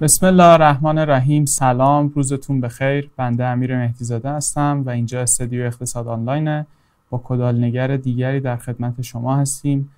بسم الله الرحمن الرحیم. سلام روزتون بخیر. بنده امیر مهدیزاده هستم و اینجا استودیو اقتصاد آنلاینه با کدالنگر دیگری در خدمت شما هستیم.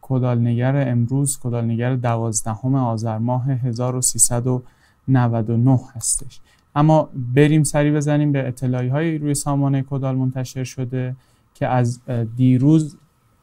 کدالنگر امروز کدالنگر دوازدهم آذر ماه 1399 هستش. اما بریم سری بزنیم به اطلاعی های روی سامانه کدال منتشر شده که از دیروز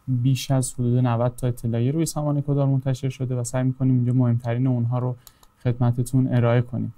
بیش از حدود 90 تا اطلاعیه روی سامانه کدال منتشر شده و سعی می‌کنیم اینجا مهمترین اونها رو خدمتتون ارائه کنیم.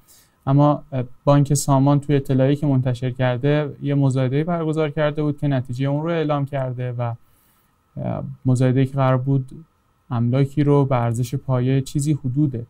اما بانک سامان توی اطلاعی که منتشر کرده یه مزایده برگزار کرده بود که نتیجه اون رو اعلام کرده و مزایده که قرار بود املاکی رو به ارزش پایه چیزی حدود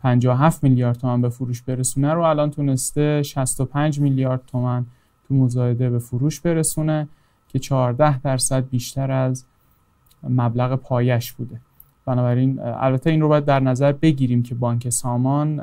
57 میلیارد تومن به فروش برسونه رو الان تونسته 65 میلیارد تومن تو مزایده به فروش برسونه که 14 درصد بیشتر از مبلغ پایش بوده. بنابراین البته این رو باید در نظر بگیریم که بانک سامان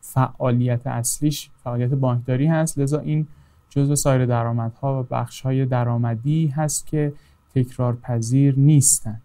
فعالیت اصلیش فعالیت بانکداری هست. لذا این جزء سایر درآمدها و بخشهای درآمدی هست که تکرار پذیر نیستند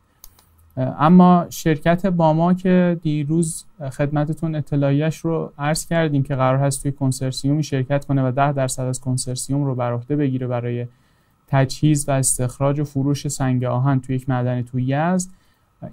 اما شرکت باما که دیروز خدمتتون اطلاعیش رو عرض کردیم که قرار هست توی کنسرسیومی شرکت کنه و 10 درصد از کنسرسیوم رو بر بگیره برای تجهیز و استخراج و فروش سنگ آهن توی یک معدنی توی یزد.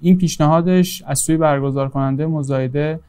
این پیشنهادش از سوی برگزار کننده مزایده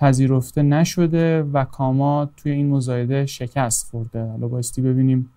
پذیرفته نشده و کاما توی این مزایده شکست خورده. حالا بایستی ببینیم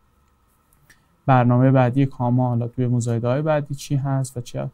برنامه بعدی کاما حالا توی مزایده های بعدی چی هست و چه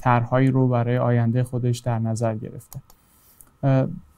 طرحهایی رو برای آینده خودش در نظر گرفته.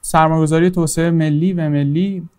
سرمایه‌گذاری توسعه ملی و ملی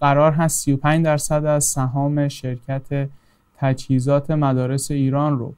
قرار هست 35 درصد از سهام شرکت تجهیزات مدارس ایران رو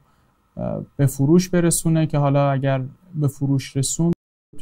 به فروش برسونه که حالا اگر به فروش رسون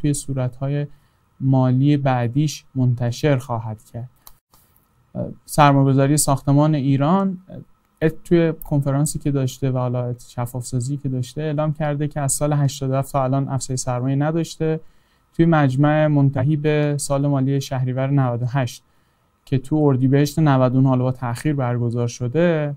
توی صورتهای مالی بعدیش منتشر خواهد کرد. سرمایه‌گذاری ساختمان ایران توی کنفرانسی که داشته و حالا شفاف سازی که داشته اعلام کرده که از سال 87 تا الان افزایش سرمایه نداشته. توی مجمع منتهی به سال مالی شهریور 98 که تو اردیبهشت 99 حالا با تاخیر برگزار شده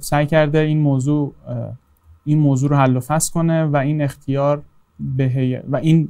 سعی کرده این موضوع این موضوع رو حل و فصل کنه و این اختیار به و این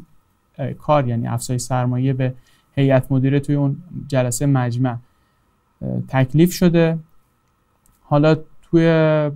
کار یعنی افزایش سرمایه به هیئت مدیره توی اون جلسه مجمع تکلیف شده. حالا توی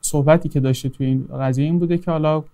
صحبتی که داشته توی این قضیه این بوده که حالا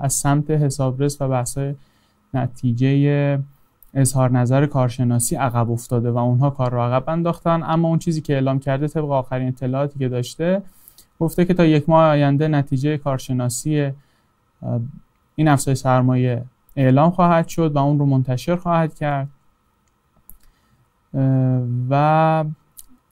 از سمت حسابرس و بحث نتیجه اظهار نظر کارشناسی عقب افتاده و اونها کار رو عقب انداختن. اما اون چیزی که اعلام کرده طبق آخرین اطلاعاتی که داشته گفته که تا یک ماه آینده نتیجه کارشناسی این افزایش سرمایه اعلام خواهد شد و اون رو منتشر خواهد کرد. و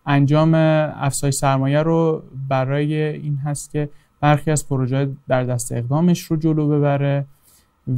انجام افزایش سرمایه رو برای این هست که برخی از پروژه در دست اقدامش رو جلو ببره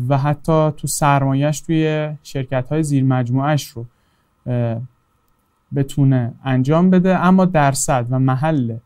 و حتی تو سرمایهش توی شرکت های زیر مجموعش رو بتونه انجام بده. اما درصد و محل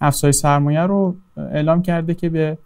افزایش سرمایه رو اعلام کرده که به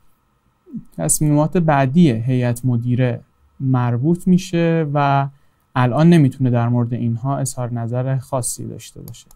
تصمیمات بعدی هیئت مدیره مربوط میشه و الان نمی‌تونه در مورد اینها اظهار نظر خاصی داشته باشه.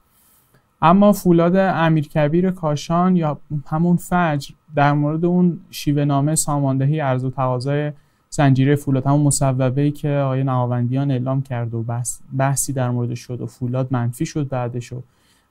اما فولاد امیرکبیر کاشان یا همون فجر در مورد اون شیوه نامه ساماندهی ارز و تقاضای زنجیره فولاد همون مصوبه ای که آقای نهاوندیان اعلام کرد و بحث بحثی در مورد شد و فولاد منفی شد بعدش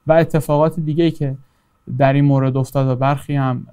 و اتفاقات دیگه ای که در این مورد افتاد و برخی هم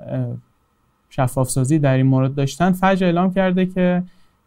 شفاف سازی در این مورد داشتن. فجر اعلام کرده که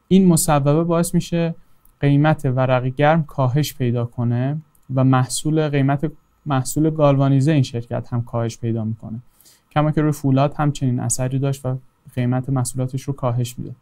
این مصوبه باعث میشه قیمت ورق گرم کاهش پیدا کنه و محصول قیمت محصول گالوانیزه این شرکت هم کاهش پیدا می‌کنه. کما که روی فولاد همچنین اثری داشت و قیمت محصولاتش رو کاهش میده.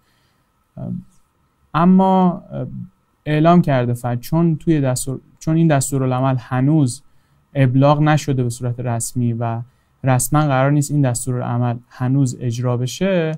اما اعلام کرده فجر چون توی دستور چون این دستورالعمل هنوز ابلاغ نشده به صورت رسمی و رسما قرار نیست این دستور عمل هنوز اجرا بشه.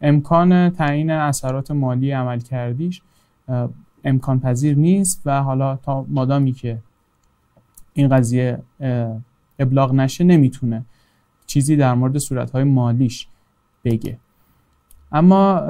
امکان تعیین اثرات مالی عمل کردیش امکان پذیر نیست و حالا تا مادامی که این قضیه ابلاغ نشه نمی‌تونه چیزی در مورد صورتهای مالیش بگه. اما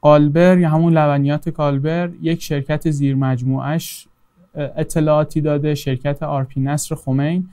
قالبر یا همون لبنیات کالبر یک شرکت زیر مجموعش اطلاعاتی داده شرکت آرپی نصر خمین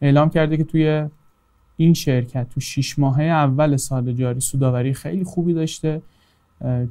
اعلام کرده که توی این شرکت تو شیش ماهه اول سال جاری سوداوری خیلی خوبی داشته.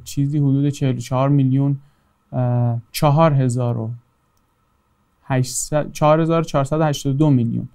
چیزی حدود 44 میلیون 4482 میلیون.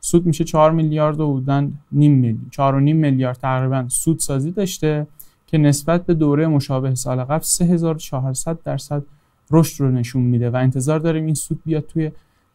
سود میشه 4 میلیارد و بودن نیم میلیون. 4 و نیم میلیارد تقریبا سود سازی داشته که نسبت به دوره مشابه سال قبل 3400 درصد رشد رو نشون میده و انتظار داریم این سود بیاد توی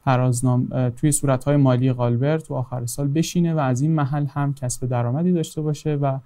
ترازنام توی صورتهای مالی غالبر تو آخر سال بشینه و از این محل هم کسب درآمدی داشته باشه و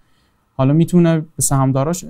حالا می‌تونه به سهامداراش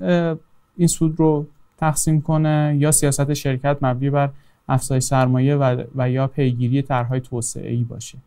این سود رو تقسیم کنه یا سیاست شرکت مبنی بر افزایش سرمایه و, و یا پیگیری طرحهای توسعه ای باشه.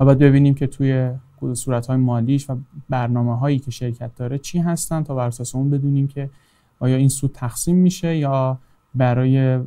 و بعد ببینیم که توی صورت های مالیش و برنامه هایی که شرکت داره چی هستن تا بر اساس اون بدونیم که آیا این سود تقسیم میشه یا برای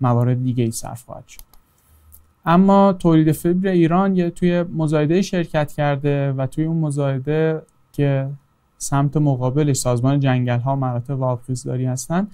موارد دیگه ای صرف خواهد شد؟ اما تولید فیبر ایران یه توی مزایده شرکت کرده و توی اون مزایده که سمت مقابلش سازمان جنگل ها و آبخیزداری هستن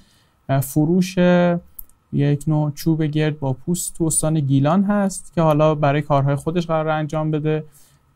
فروش یک نوع چوب گرد با پوست تو استان گیلان هست که حالا برای کارهای خودش قرار انجام بده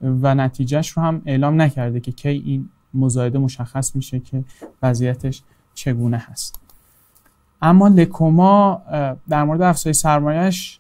و نتیجهش رو هم اعلام نکرده که کی این مزایده مشخص میشه که وضعیتش چگونه هست. اما لکوما در مورد افزایش سرمایهش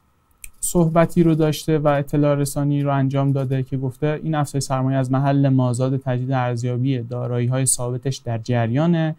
صحبتی رو داشته و اطلاع رسانی رو انجام داده که گفته این افزایش سرمایه از محل مازاد تجدید ارزیابی دارایی های ثابتش در جریانه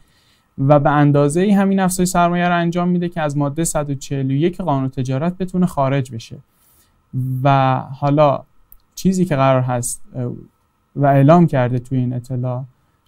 و به اندازه ای همین افزایش سرمایه رو انجام میده که از ماده 141 قانون تجارت بتونه خارج بشه. و حالا چیزی که قرار هست و اعلام کرده توی این اطلاع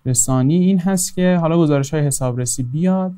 رسانی این هست که حالا گزارش های حسابرسی بیاد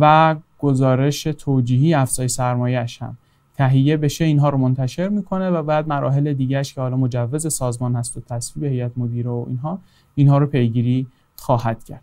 و گزارش توجیهی افزایش سرمایهش هم تهیه بشه. اینها رو منتشر می‌کنه و بعد مراحل دیگهش که حالا مجوز سازمان هست و تصویب هیئت مدیره و اینها اینها رو پیگیری خواهد کرد.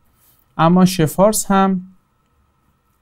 اما شفارس هم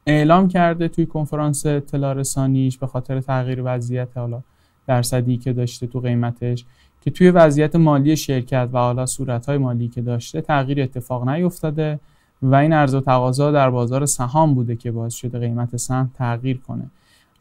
اعلام کرده توی کنفرانس اطلاع رسانیش به خاطر تغییر وضعیت حالا درصدی که داشته تو قیمتش. که توی وضعیت مالی شرکت و حالا صورتهای مالی که داشته تغییر اتفاق نیفتاده و این عرض و تقاضا در بازار سهام بوده که باعث شده قیمت سهم تغییر کنه.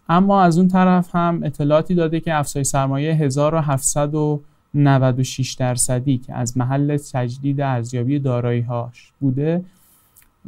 اما از اون طرف هم اطلاعاتی داده که افزایش سرمایه 1796 درصدی که از محل تجدید ارزیابی دارایی هاش بوده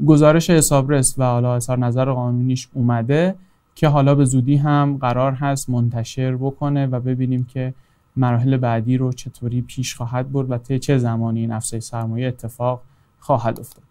گزارش حسابرس و حالا اظهار نظر قانونیش اومده که حالا به زودی هم قرار هست منتشر بکنه و ببینیم که مراحل بعدی رو چطوری پیش خواهد برد و طی چه زمانی این افزایش سرمایه اتفاق خواهد افتاد.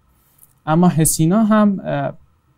اما هسینا هم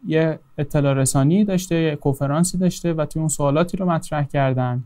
یه اطلاع رسانی داشته یه کنفرانسی داشته و توی اون سوالاتی رو مطرح کردن.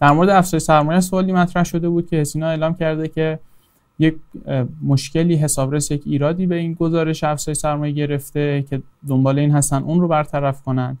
در مورد افزایش سرمایه سوالی مطرح شده بود که هسینا اعلام کرده که یک مشکلی حسابرس یک ایرادی به این گزارش افزایش سرمایه گرفته که دنبال این هستن اون رو برطرف کنن.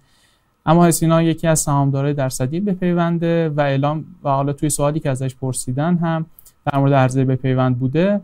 اما هسینا یکی از سهامدارای درصدی بپیونده و اعلام و حالا توی سوالی که ازش پرسیدن هم در مورد عرضه به پیوند بوده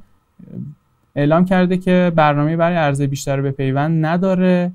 اعلام کرده که برنامه برای عرضه بیشتر به پیوند نداره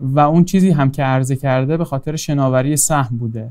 و اون چیزی هم که عرضه کرده به خاطر شناوری سهم بوده.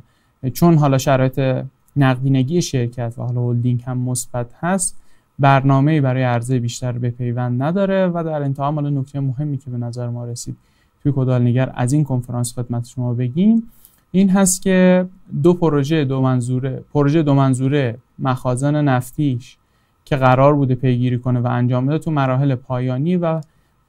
چون حالا شرایط نقدینگی شرکت و حالا هلدینگ هم مثبت هست برنامه برای عرضه بیشتر به پیوند نداره و در انتها حالا نکته مهمی که به نظر ما رسید توی کدال نگر از این کنفرانس خدمت شما بگیم. این هست که دو پروژه دو منظوره پروژه دو منظوره مخازن نفتیش که قرار بوده پیگیری کنه و انجام بده تو مراحل پایانی و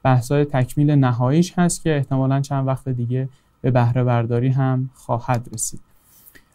بحثای تکمیل نهاییش هست که احتمالا چند وقت دیگه به بهره برداری هم خواهد رسید.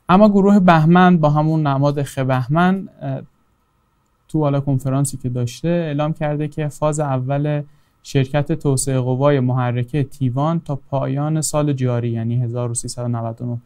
اما گروه بهمن با همون نماد خ بهمن تو حالا کنفرانسی که داشته اعلام کرده که فاز اول شرکت توسعه قوای محرکه تیوان تا پایان سال جاری یعنی 1399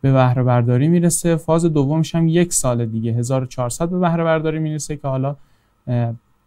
به بهره برداری می‌رسه. فاز دومش هم یک سال دیگه 1400 به بهره برداری می‌رسه که حالا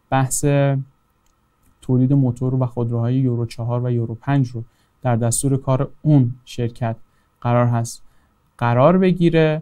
بحث تولید موتور و خودروهای یورو 4 و یورو 5 رو در دستور کار اون شرکت قرار هست قرار بگیره.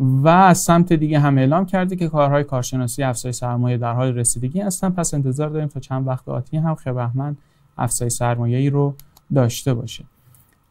و از سمت دیگه هم اعلام کرده که کارهای کارشناسی افزایش سرمایه در حال رسیدگی هستن. پس انتظار داریم تا چند وقت آتی هم خبهمن افزایش سرمایه ای رو داشته باشه.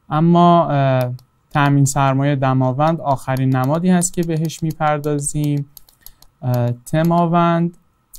اما تامین سرمایه دماوند آخرین نمادی هست که بهش می‌پردازیم. تماوند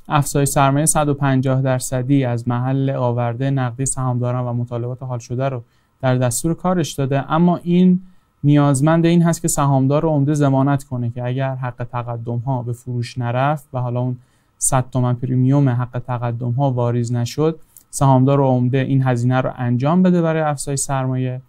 افزایش سرمایه 150 درصدی از محل آورده نقدی سهامداران و مطالبات حال شده رو در دستور کارش داده. اما این نیازمند این هست که سهامدار عمده زمانت کنه که اگر حق تقدم ها به فروش نرفت و حالا اون 100 تومن پریمیوم حق تقدم ها واریز نشد سهامدار عمده این هزینه رو انجام بده برای افزایش سرمایه.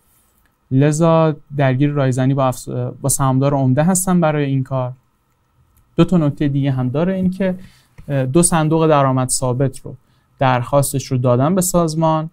لذا درگیر رایزنی با, با سهامدار عمده هستن برای این کار. دو تا نکته دیگه هم داره این که دو صندوق درآمد ثابت رو درخواستش رو دادن به سازمان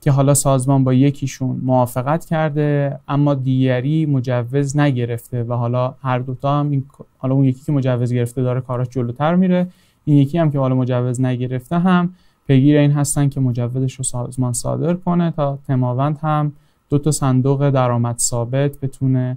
که حالا سازمان با یکیشون موافقت کرده اما دیگری مجوز نگرفته و حالا هر دوتا هم این حالا اون یکی که مجوز گرفته داره کاراش جلوتر میره این یکی هم که حالا مجوز نگرفته هم پیگیر این هستن که مجوزش رو سازمان صادر کنه تا تماوند هم دو تا صندوق درآمد ثابت بتونه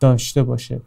داشته باشه.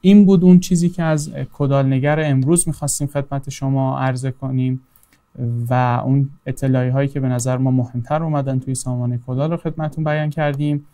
این بود اون چیزی که از کدالنگر امروز می‌خواستیم خدمت شما عرضه کنیم. و اون اطلاعی هایی که به نظر ما مهمتر اومدن توی سامانه کدال رو خدمتون بیان کردیم.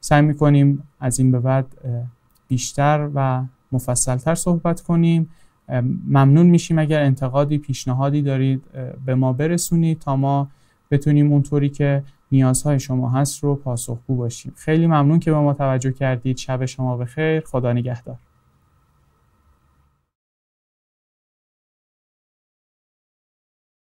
سعی می‌کنیم از این به بعد بیشتر و مفصلتر صحبت کنیم. ممنون میشیم اگر انتقادی پیشنهادی دارید به ما برسونید تا ما بتونیم اونطوری که نیازهای شما هست رو پاسخگو باشیم. خیلی ممنون که به ما توجه کردید. شب شما بخیر. خدا نگهدار.